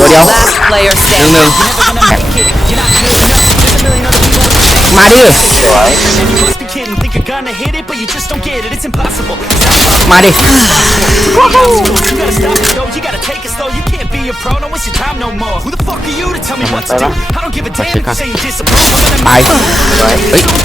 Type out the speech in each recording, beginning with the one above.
ตัวเดียวหนึ่งหนึ่งมาดิ สวย มาดิ be a pro, don't waste your time no more. Who the fuck are you to tell me what to do? I don't give a damn if you say you disapprove. I'm gonna move.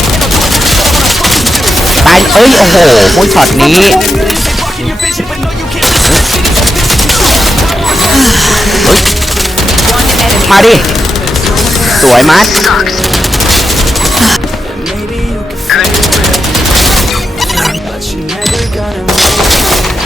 ตายเอ้ยโอ้โหโอ้ยช็อตนี้ มาดิ สวยมัด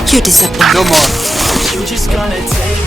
หยุดดิสับ No more.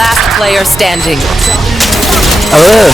Last player standing. เออ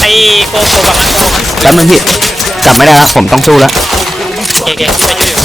ไอ้โกโกะแบบแป๊บนึงพี่จับไม่ได้ละผมต้องสู้แล้วเก๋ๆไปอยู่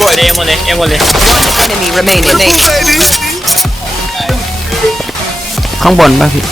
กดเอมเลยเอมเลยข้างบนป่ะพี่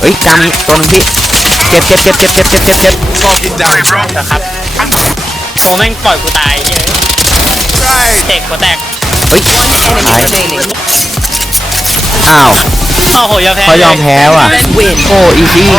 เฮ้ยจามนี้ตัวนึงพี่เจ็บเจ็บเจ็บเจ็บเจ็บเจ็บเจ็บ Target down. นะครับโอ้แม่งปล่อยกูตายเหี้ย เตกหัวแตก เฮ้ย Enemy ตาย remaining. อ้าว โอ้โหยอมแพ้ เขายอมแพ้ว่ะ Win. โอ้อีซี่ You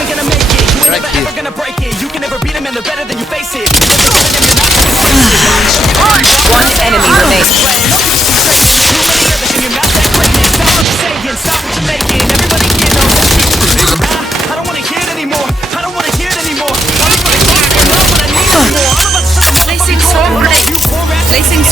ain't gonna make it. You ain't never ever gonna break it. You can never beat them and they're better than you face it.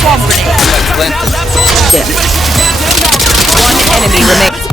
One enemy remains.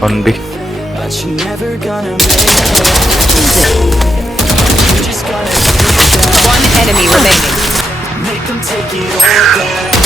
On B. But you never gonna make it. One enemy remaining. Make them take it all back.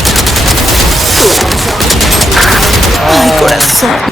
Ay, corazón.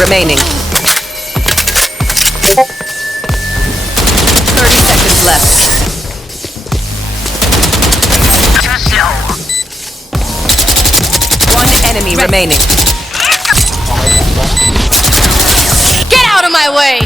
Remaining. 30 seconds left. One enemy remaining. Get out of my way!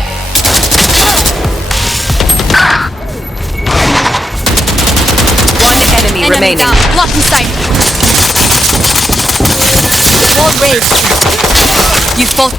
One enemy, Enemy remaining. down. Blocking sight. Wall raised. You both